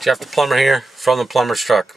Jeff the Plumber here from the Plumber's Truck.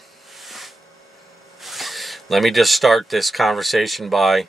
Let me just start this conversation by.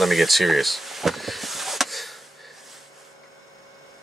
Let me get serious.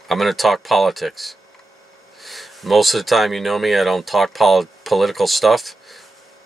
I'm going to talk politics. Most of the time, you know me, I don't talk pol- political stuff.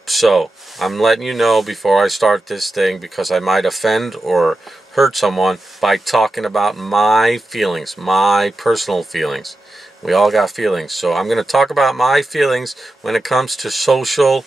So, I'm letting you know before I start this thing because I might offend or hurt someone by talking about my feelings, my personal feelings. We all got feelings. So I'm going to talk about my feelings when it comes to social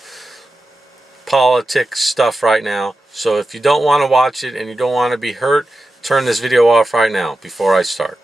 politics stuff right now. So if you don't want to watch it and you don't want to be hurt, turn this video off right now before I start.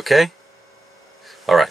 Okay? All right.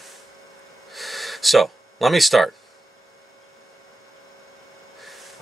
So, let me start.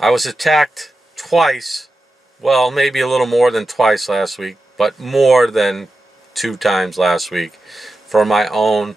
I was attacked twice, well, maybe a little more than twice last week, but more than two times last week for my own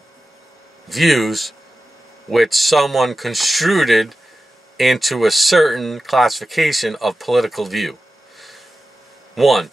views which someone construed into a certain classification of political view. One,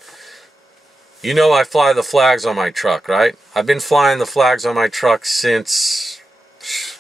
you know I fly the flags on my truck, right? I've been flying the flags on my truck since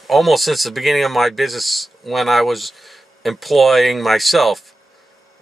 almost since the beginning of my business when I was employing myself.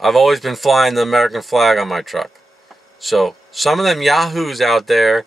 I've always been flying the American flag on my truck. So, some of them yahoos out there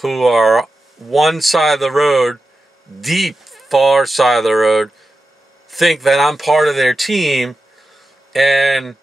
who are one side of the road deep, far side of the road think that I'm part of their team and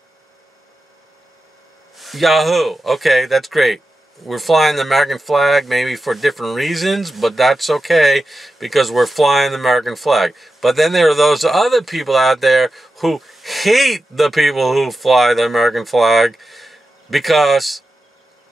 Yahoo. Okay, that's great. We're flying the American flag maybe for different reasons, but that's okay because we're flying the American flag. But then there are those other people out there who hate the people who fly the American flag because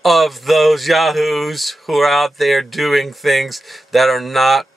of those yahoos who are out there doing things that are not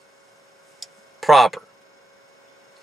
proper.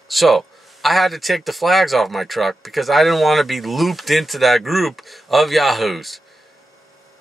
So, I had to take the flags off my truck because I didn't want to be looped into that group of yahoos.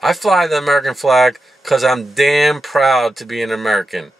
I fly the American flag because I'm damn proud to be an American.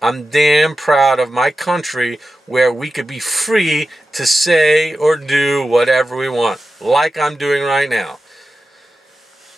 I'm damn proud of my country where we could be free to say or do whatever we want, like I'm doing right now.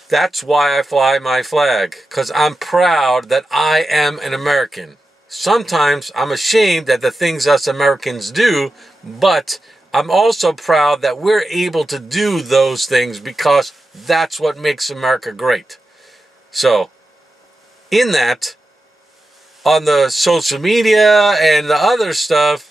That's why I fly my flag, because I'm proud that I am an American. Sometimes I'm ashamed at the things us Americans do, but I'm also proud that we're able to do those things because that's what makes America great. So, in that, on the social media and the other stuff,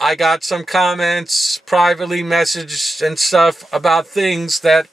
I got some comments, privately messaged and stuff about things that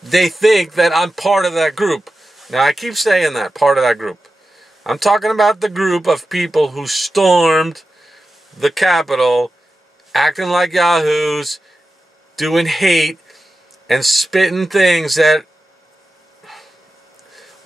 they think that I'm part of that group. Now, I keep saying that, part of that group. I'm talking about the group of people who stormed the Capitol, acting like yahoos, doing hate, and spitting things that.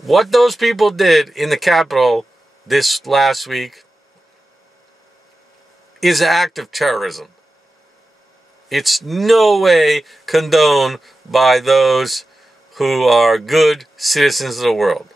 What those people did in the Capitol this last week is an act of terrorism. It's no way condoned by those who are good citizens of the world.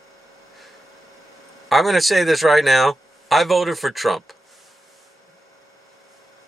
I'm going to say this right now. I voted for Trump.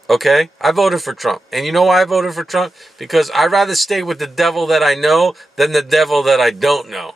Okay? I voted for Trump. And you know why I voted for Trump? Because I'd rather stay with the devil that I know than the devil that I don't know.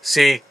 See,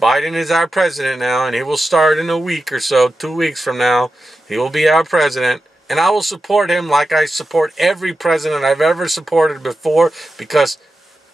Biden is our president now, and he will start in a week or so, two weeks from now. He will be our president. And I will support him like I support every president I've ever supported before because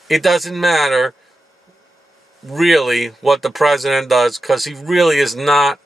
it doesn't matter really what the president does because he really is not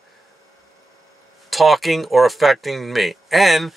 talking or affecting me. And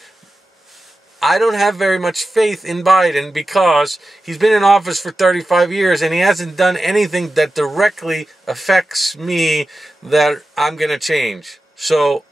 I don't have very much faith in Biden because he's been in office for 35 years and he hasn't done anything that directly affects me that I'm going to change. So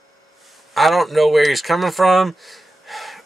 I don't know where he's coming from.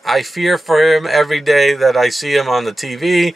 I fear for him every day that I see him on the TV.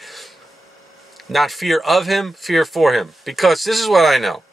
Not fear of him, fear for him. Because this is what I know.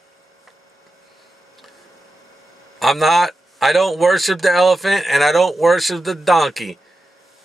I'm not, I don't worship the elephant and I don't worship the donkey.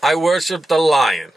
I worship the lion.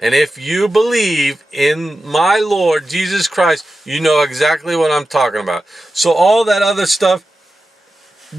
And if you believe in my Lord Jesus Christ, you know exactly what I'm talking about. So all that other stuff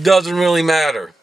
doesn't really matter.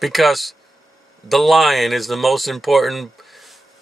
Because the lion is the most important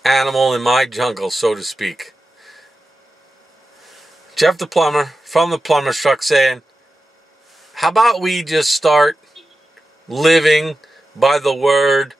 animal in my jungle, so to speak. Jeff the plumber from the plumber's truck saying, How about we just start living by the word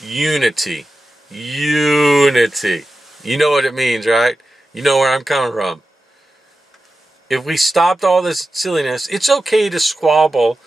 unity? Unity. You know what it means, right? You know where I'm coming from. If we stopped all this silliness, it's okay to squabble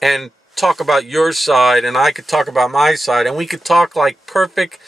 and talk about your side, and I could talk about my side, and we could talk like perfect,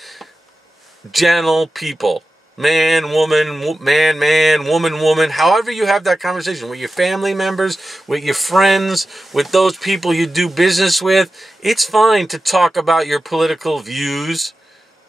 gentle people man, woman, man, man, woman, woman, however you have that conversation with your family members, with your friends, with those people you do business with, it's fine to talk about your political views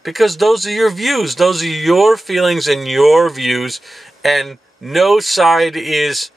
because those are your views. Those are your feelings and your views, and no side is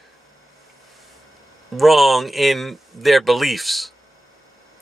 wrong in their beliefs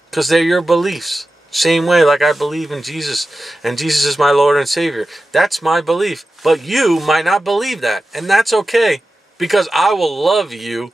because they're your beliefs. Same way, like I believe in Jesus and Jesus is my Lord and Savior. That's my belief. But you might not believe that. And that's okay because I will love you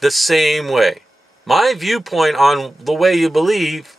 the same way. My viewpoint on the way you believe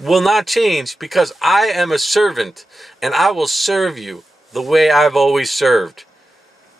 will not change because I am a servant and I will serve you the way I've always served.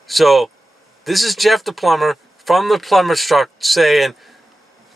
So, this is Jeff the plumber from the plumber truck saying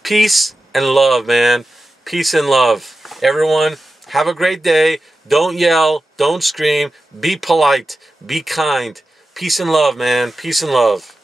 peace and love, man. Peace and love. Everyone, have a great day. Don't yell. Don't scream. Be polite. Be kind. Peace and love, man. Peace and love.